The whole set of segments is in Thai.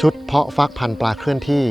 ชุดเพาะฟักพันธุ์ปลาเคลื่อนที่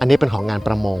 อันนี้เป็นของงานประมง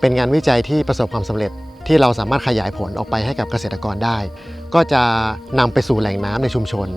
เป็นงานวิจัยที่ประสบความสำเร็จที่เราสามารถขยายผลออกไปให้กับเกษตรกรได้ ก็จะนำไปสู่แหล่งน้ำในชุมชน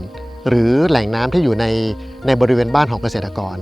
หรือแหล่งน้ำที่อยู่ในในบริเวณบ้านของเกษตรกร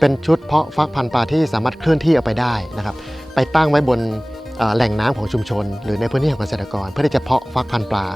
เป็นชุดเพาะฟักพันธุ์ปลาที่สามารถเคลื่อนที่ออกไปได้นะครับ ไปตั้งไว้บนแหล่งน้ำของชุมชน หรือในพื้นที่ของเกษตรกร เพื่อที่จะเพาะฟักพันธุ์ปลา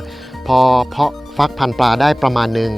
พอเพาะฟักพันธุ์ปลาได้ประมาณหนึ่ง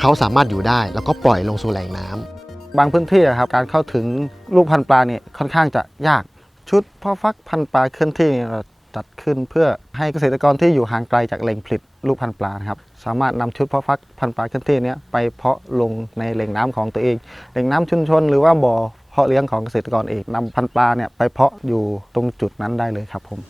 เขาสามารถอยู่ได้ แล้วก็ปล่อยลงสู่แหล่งน้ำ บางพื้นที่อะครับการเข้าถึงลูกพันปลาเนี่ยค่อนข้างจะยากชุดเพ่อฟักพันปลาเคลื่อนที่เราจัดขึ้นเพื่อให้เกษตรกรที่อยู่ห่างไกลจากแหล่งผลิตลูกพันปลานะครับสามารถนำชุดเพ่อฟักพันปลาเคลื่อนที่นี้ไปเพาะลงในแหล่งน้ำของตัวเอง แหล่งน้ำชุมชนหรือว่าบ่อเพาะเลี้ยงของเกษตรกรเองนำพันปลาเนี่ยไปเพาะอยู่ตรงจุดนั้นได้เลยครับผม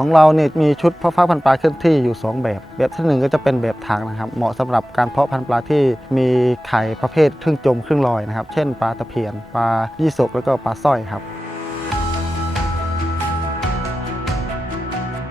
ของเราเนี่ยมีชุดเพาะฟักพันธุ์ปลาเคลื่อนที่อยู่ 2 แบบ แบบที่หนึ่งก็จะเป็นแบบถังนะครับ เหมาะสำหรับการเพาะพันธุ์ปลาที่มีไข่ประเภทครึ่งจมครึ่งลอยนะครับ เช่นปลาตะเพียน ปลายี่สกแล้วก็ปลาสร้อยครับ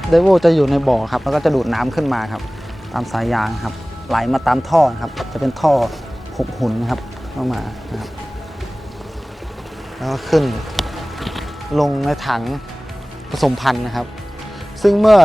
เดโวจะอยู่ในบ่อครับ แล้วก็จะดูดน้ำขึ้นมาครับ ตามสายยางครับ ไหลมาตามท่อนะครับ จะเป็นท่อหกหุ่นครับเข้ามานะครับ แล้วก็ขึ้นลงในถังผสมพันธุ์นะครับ ซึ่งเมื่อ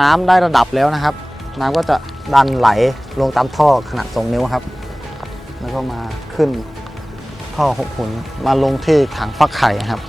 น้ำได้ระดับแล้วนะครับ น้ำก็จะดันไหลลงตามท่อขนาด2นิ้วครับ แล้วก็มาขึ้นท่อหกหุนมาลงที่ถังฟักไข่ครับ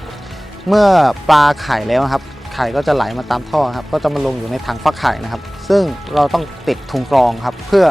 เมื่อปลาไข่แล้วครับ ไข่ก็จะไหลมาตามท่อครับ ก็จะมาลงอยู่ในถังฟักไข่นะครับ ซึ่งเราต้องติดถุงกรองครับ เพื่อ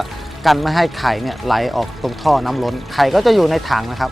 กันไม่ให้ไข่เนี่ยไหลออกตรงท่อน้ำล้น ไข่ก็จะอยู่ในถังนะครับ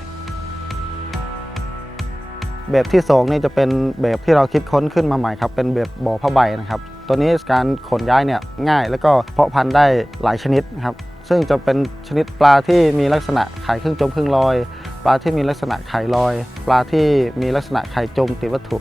แบบที่2นี่จะเป็นแบบที่เราคิดค้นขึ้นมาใหม่ครับ เป็นแบบบ่อผ้าใบนะครับ ตัวนี้การขนย้ายเนี่ยง่ายแล้วก็เพาะพันธุ์ได้หลายชนิดนะครับซึ่งจะเป็นชนิดปลาที่มีลักษณะไข่ครึ่งจมครึ่งลอย ปลาที่มีลักษณะไข่ลอย ปลาที่มีลักษณะไข่จมติดวัตถุ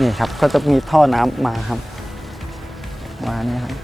นี่ครับก็จะมีท่อน้ำมาครับมาเนี่ยครับ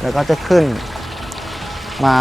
แล้วก็จะขึ้นมา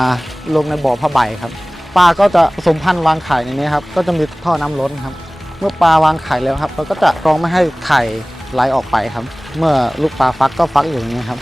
ลงในบ่อผ้าใบครับ ปลาก็จะผสมพันธุ์วางไข่ในนี้ครับ ก็จะมีท่อน้ำล้นครับ เมื่อปลาวางไข่แล้วครับเราก็จะกรองไม่ให้ไข่ไหลออกไปครับ เมื่อลูกปลาฟักก็ฟักอยู่อย่างนี้ครับ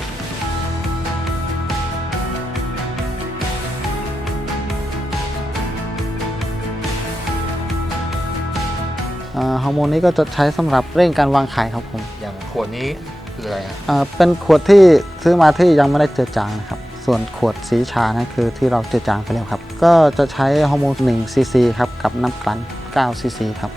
อ่าฮอร์โมนนี้ก็จะใช้สำหรับเร่งการวางไข่ครับผม อย่างขวดนี้คืออะไรฮะอ่าเป็นขวดที่ซื้อมาที่ยังไม่ได้เจือจางนะครับ ส่วนขวดสีชานะคือที่เราเจือจางไปแล้วครับ ก็จะใช้ฮอร์โมน1ซีซีครับกับน้ำกลั่น9ซีซีครับ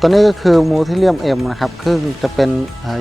ตัวนี้ก็คือมูทิเลียมเอ็มนะครับซึ่งจะเป็น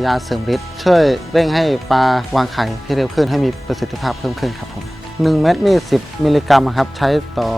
ยาเสริมฤทธิ์ช่วยเร่งให้ปลาวางไข่ที่เร็วขึ้นให้มีประสิทธิภาพเพิ่มขึ้นครับผม1เม็ดนี่10 มิลลิกรัมครับใช้ต่อ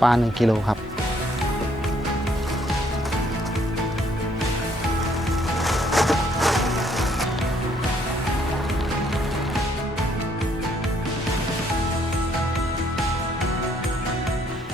ปลา 1 กิโลครับ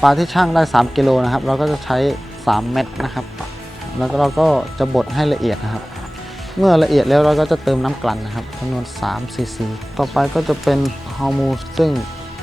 ปลาที่ช่างได้ 3กิโลนะครับ เราก็จะใช้ 3 เม็ดนะครับ แล้วเราก็จะบดให้ละเอียดนะครับ เมื่อละเอียดแล้วเราก็จะเติมน้ำกลั่นนะครับจำนวน3ซีซีต่อไปก็จะเป็นฮอร์โมนซึ่ง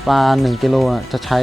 ปลา 1กิโลจะใช้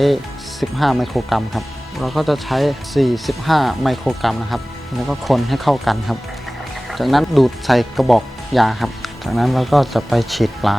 15 ไมโครกรัมครับเราก็จะใช้ 45 ไมโครกรัมนะครับ แล้วก็คนให้เข้ากันครับ จากนั้นดูดใส่กระบอกยาครับ จากนั้นเราก็จะไปฉีดปลา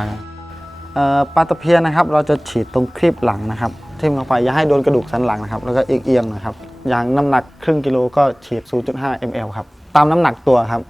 เอ่อปลาตะเพียนนะครับ เราจะฉีดตรงครีบหลังนะครับ ทิ่มลงไป อย่าให้โดนกระดูกสันหลังนะครับ แล้วก็เอียงๆนะครับ อย่างน้ำหนักครึ่งกิโลก็ฉีด 0.5 ml ครับ ตามน้ำหนักตัวครับ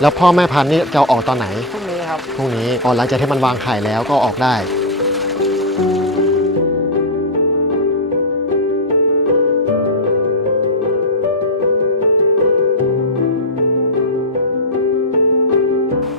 แล้วพ่อแม่พันธุ์นี่จะเอาออกตอนไหนพรุ่งนี้ครับ พรุ่งนี้อ๋อหลังจากที่มันวางไข่แล้วก็ออกได้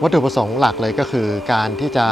วัตถุประสงค์หลักเลยก็คือ การที่จะ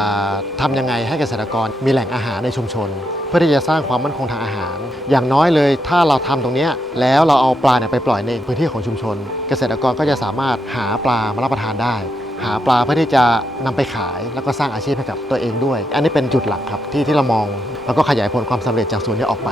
ทำยังไงให้เกษตรกรมีแหล่งอาหารในชุมชน เพื่อที่จะสร้างความมั่นคงทางอาหาร อย่างน้อยเลย ถ้าเราทำตรงนี้แล้วเราเอาปลาเนี่ยไปปล่อยในพื้นที่ของชุมชน เกษตรกรก็จะสามารถหาปลามารับประทานได้ หาปลาเพื่อที่จะนำไปขาย แล้วก็สร้างอาชีพให้กับตัวเองด้วย อันนี้เป็นจุดหลักครับที่ที่เรามองแล้วก็ขยายผลความสำเร็จจากส่วนนี้ออกไป